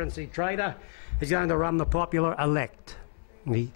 currency trader is going to run the popular elect. And, he,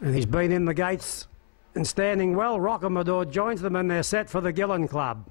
and he's been in the gates and standing well. Rockamador joins them and they're set for the Gillen Club.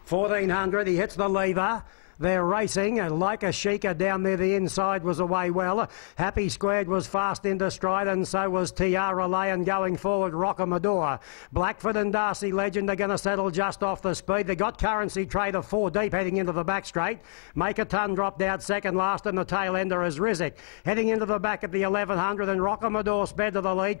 1400, he hits the lever. They're racing, and like a Sheikah down there, the inside was away well. Happy Squared was fast into stride, and so was Tiara Lane going forward, Rockamador. Blackford and Darcy Legend are going to settle just off the speed. They got Currency Trader four deep heading into the back straight. Make a ton dropped out second last, and the tail ender is Rizik. Heading into the back at the 1100, and Rockamador sped to the lead,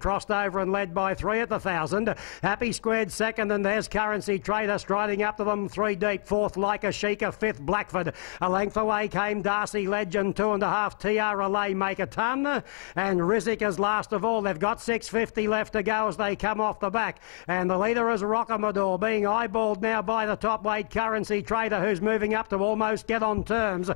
crossed over and led by three at the 1000. Happy Squared second, and there's Currency Trader striding up to them three deep. Fourth, like a Sheikah. Fifth, Blackford. A length away came Darcy Legend, two and a half. Tiara Lay make a ton. And Rizik is last of all. They've got 650 left to go as they come off the back. And the leader is Rockamador, being eyeballed now by the top weight currency trader who's moving up to almost get on terms.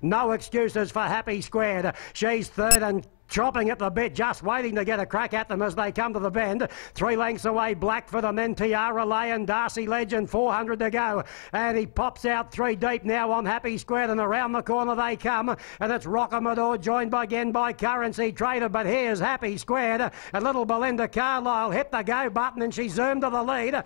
No excuses for Happy Squared. She's third and chopping at the bit, just waiting to get a crack at them as they come to the bend. Three lengths away, Blackford and then Tiara Lay and Darcy Legend, 400 to go. And he pops out three deep now on Happy Squared, and around the corner they come. And it's Rockamador joined by, again by Currency Trader. But here's Happy Squared. And little Belinda Carlisle hit the go button and she zoomed to the lead.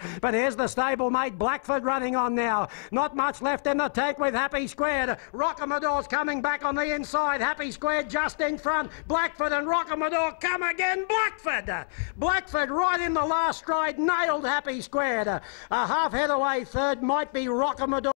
But here's the stablemate Blackford running on now. Not much left in the tank with Happy Squared. Rockamador's coming back on the inside. Happy Squared just in front. Black Blackford and Rockamador come again. Blackford. Blackford right in the last stride nailed Happy Squared. A half head away third might be Rockamador.